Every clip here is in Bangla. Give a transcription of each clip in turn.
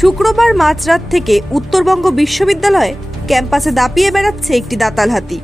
শুক্রবার মাঝরাত থেকে উত্তরবঙ্গ বিশ্ববিদ্যালয়ে ক্যাম্পাসে দাপিয়ে বেড়াচ্ছে একটি দাতাল হাতি।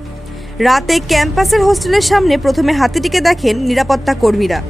রাতে ক্যাম্পাসের হোস্টেলের সামনে প্রথমে হাতিটিকে দেখেন নিরাপত্তা কর্মীরা।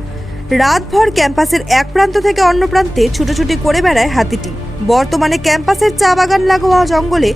রাতভর ক্যাম্পাসের এক প্রান্ত থেকে অন্য প্রান্তে ছুটোছুটি করে বেড়ায় হাতিটি। বর্তমানে ক্যাম্পাসের চা বাগান লাগোয়া জঙ্গলে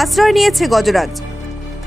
আশ্রয় নিয়েছে গজরাজ।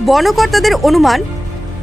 বনকর্তাদের অনুমান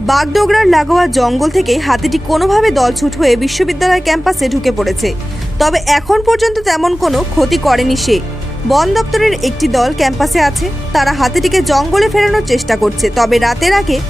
বাগডোগরার লাগোয়া জঙ্গল থেকে হাতিটি কোনোভাবে দলছুট হয়ে বিশ্ববিদ্যালয় ক্যাম্পাসে ঢুকে পড়েছে। তবে এখন পর্যন্ত তেমন কোনো ক্ষতি করেনি সে। বন দপ্তরের একটি দল ক্যাম্পাসে আছে, তারা হাতিটিকে জঙ্গলে ফেরানোর চেষ্টা করছে, তবে রাতের আগে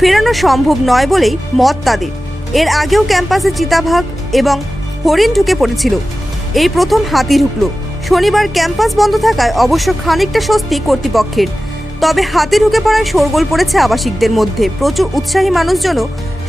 ফেরানো সম্ভব নয় বলেই মত তাদের। এর আগেও ক্যাম্পাসে চিতাভাগ এবং হরিণ ঢুকে পড়েছিল। এই প্রথম হাতি ঢুকলো। শনিবার ক্যাম্পাস বন্ধ থাকায় অবশ্য খানিকটা স্বস্তি কর্তৃপক্ষের। তবে হাতি ঢুকে পড়ায় শোরগোল পড়েছে আবাসিকদের মধ্যে। প্রচুর উৎসাহী মানুষজনও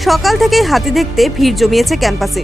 সকাল থেকেই হাতি দেখতে ভিড় জমিয়েছে ক্যাম্পাসে।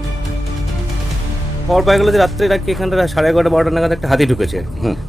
খবর পাওয়া গেলো যে রাত্রে নাকি এখানটা সাড়ে এগারোটা বারোটা নাগাদ একটা হাতি ঢুকেছে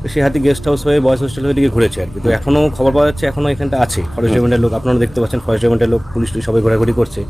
তো সেই হাতি গেস্ট হাউস হয়ে বয়েজ হোস্টেল হয়ে দিকে ঘুরেছে আর কি। তো এখনও খবর পাওয়া যাচ্ছে এখনও এখানটা আছে ফরেস্ট ডিপার্টমেন্টের লোক। আপনারা দেখতে পাচ্ছেন ফরেস্ট ডিপার্টমেন্টের লোক পুলিশ টুলিশ সবাই ঘোরাঘুরি করছে।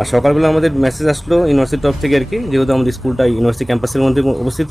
আর সকালবেলা আমাদের মেসেজ আসলো ইউনিভার্সিটি তরফ থেকে আর কি যেহেতু আমাদের স্কুলটা ইউনিভার্সিটি ক্যাম্পাসের মধ্যে অবস্থিত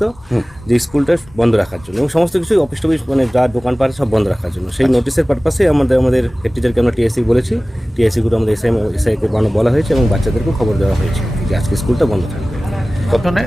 যে স্কুলটা বন্ধ রাখার জন্য এবং সমস্ত কিছু অফিস টফিস মানে যা দোকানপাট সব বন্ধ রাখার জন্য। সেই নোটিশের পারপাসে আমাদের আমাদের হেড টিচারকে আমরা টিএসসি বলেছি। টিএসসি গুলো আমাদের এসআই এসআইকে বলা হয়েছে এবং বাচ্চাদেরকেও খবর দেওয়া হয়েছে যে আজকে স্কুলটা বন্ধ থাকবে। প্রথমে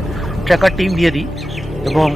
ট্র্যাকার টিম দিয়ে দিই। এবং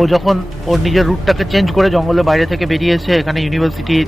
ও যখন ওর নিজের রুটটাকে চেঞ্জ করে জঙ্গলের বাইরে থেকে বেরিয়ে এসে এখানে ইউনিভার্সিটির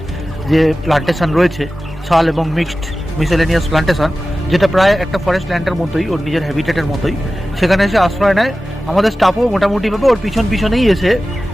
যে প্লান্টেশন রয়েছে, শাল এবং মিক্সড মিসেলেনিয়াস প্লান্টেশন যেটা প্রায় একটা ফরেস্ট ল্যান্ডের মতোই, ওর নিজের হ্যাবিটেটের মতোই, সেখানে এসে আশ্রয় নেয়। আমাদের স্টাফও মোটামুটিভাবে ওর পিছন পিছনেই এসে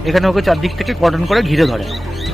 এখানে ওকে চারদিক থেকে কর্ডন করে ঘিরে ধরে।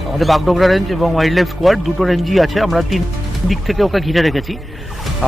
আমাদের বাগডোগরা রেঞ্জ এবং ওয়াইল্ড লাইফ স্কোয়াড দুটো রেঞ্জই আছে। আমরা তিন দিক থেকে ওকে ঘিরে রেখেছি।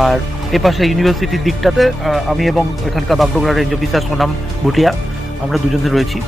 আর এপাশে ইউনিভার্সিটির দিকটাতে আমি এবং এখানকার বাগডোগরা রেঞ্জ অফিসার সোনাম ভুটিয়া, আমরা দুজনে রয়েছি।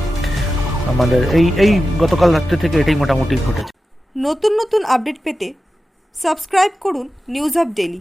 আমাদের এই এই গতকাল রাত্রে থেকে এটাই মোটামুটি ঘটেছে। নতুন নতুন আপডেট পেতে সাবস্ক্রাইব করুন নিউজ আপ ডেলি